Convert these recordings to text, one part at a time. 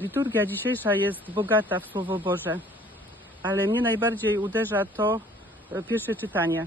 Liturgia dzisiejsza jest bogata w Słowo Boże, ale mnie najbardziej uderza to e, pierwsze czytanie.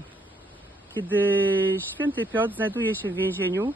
Kiedy święty Piotr znajduje się w więzieniu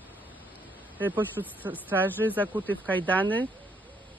e, pośród st- straży, zakuty w kajdany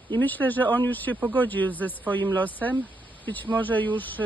i myślę, że on już się pogodził ze swoim losem. Być może już e,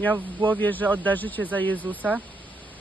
miał w głowie, że odda życie za Jezusa,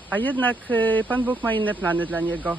a jednak Pan Bóg ma inne plany dla niego.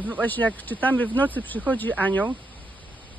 Właśnie jak czytamy, w nocy przychodzi anioł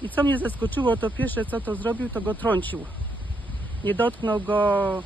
i co mnie zaskoczyło, to pierwsze co to zrobił, to go trącił. Nie dotknął go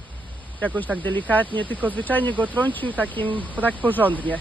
jakoś tak delikatnie, tylko zwyczajnie go trącił takim, tak porządnie.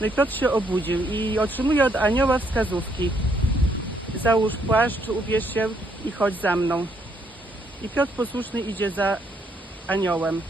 No i Piotr się obudził i otrzymuje od anioła wskazówki. Załóż płaszcz, ubierz się i chodź za mną. I Piotr posłuszny idzie za aniołem.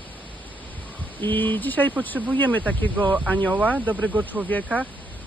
I dzisiaj potrzebujemy takiego anioła, dobrego człowieka,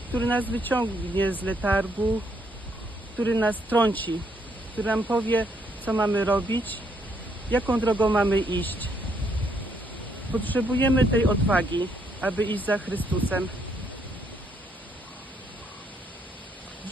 który nas wyciągnie z letargu, który nas trąci, który nam powie, co mamy robić, jaką drogą mamy iść. Potrzebujemy tej odwagi, aby iść za Chrystusem.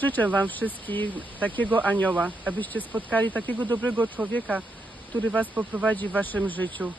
Życzę Wam wszystkim takiego anioła, abyście spotkali takiego dobrego człowieka, który Was poprowadzi w Waszym życiu,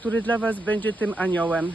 który dla Was będzie tym aniołem.